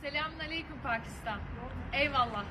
Assalamualaikum, Pakistan. Eyvallah.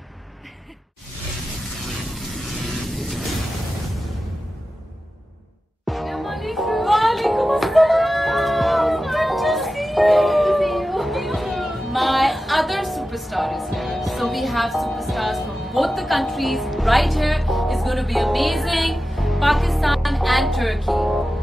My other superstars here. So we have superstars from both the countries right here. It's going to be amazing. Pakistan and Turkey.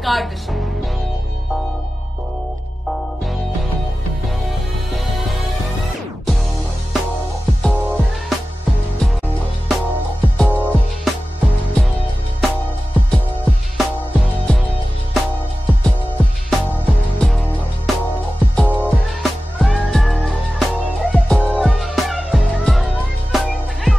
Kardashian.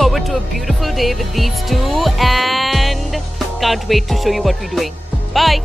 forward to a beautiful day with these two and can't wait to show you what we're doing. Bye!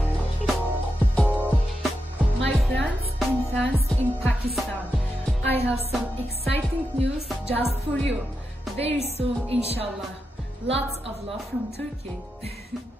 My friends and fans in Pakistan, I have some exciting news just for you. Very soon, inshallah. Lots of love from Turkey.